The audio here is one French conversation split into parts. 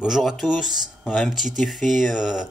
Bonjour à tous, un petit effet euh,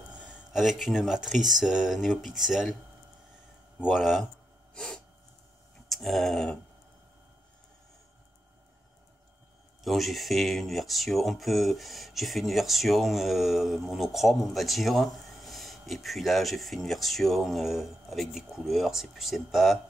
avec une matrice euh, NeoPixel. Voilà. Euh, donc j'ai fait une version, on peut, j'ai fait une version monochrome, on va dire. Et puis là, j'ai fait une version avec des couleurs, c'est plus sympa.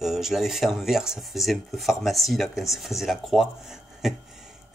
je l'avais fait en vert, ça faisait un peu pharmacie là quand ça faisait la croix.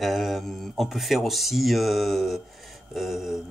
Euh, on peut faire aussi, euh, euh,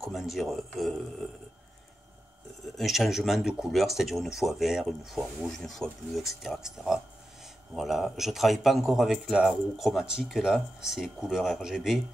comment dire, un changement de couleur, c'est-à-dire une fois vert, une fois rouge, une fois bleu, etc. etc. Voilà, je travaille pas encore avec la roue chromatique là, c'est couleur RGB.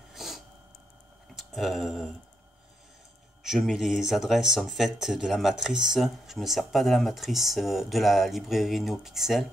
je mets les adresses en fait de la matrice. Je me sers pas de la matrice de la librairie NeoPixel.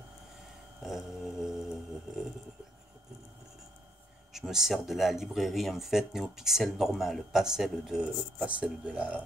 Je me sers de la librairie en fait NeoPixel normale, pas celle de, pas celle de la,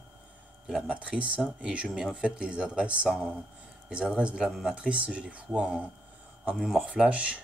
de la matrice. Et je mets en fait les adresses en, les adresses de la matrice, je les fous en, mémoire flash.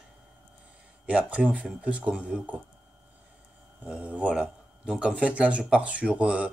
Et après on fait un peu ce qu'on veut quoi. Euh, voilà. Donc en fait là je pars sur euh,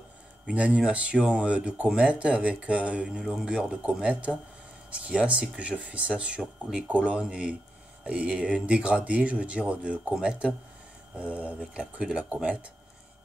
une animation euh, de comète avec une longueur de comète. Ce qu'il y a c'est que je fais ça sur les colonnes et, et un dégradé je veux dire de comète. Euh, avec la queue de la comète.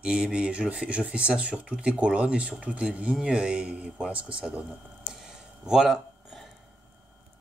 Et je, le fais, je fais ça sur toutes les colonnes et sur toutes les lignes et voilà ce que ça donne. Voilà,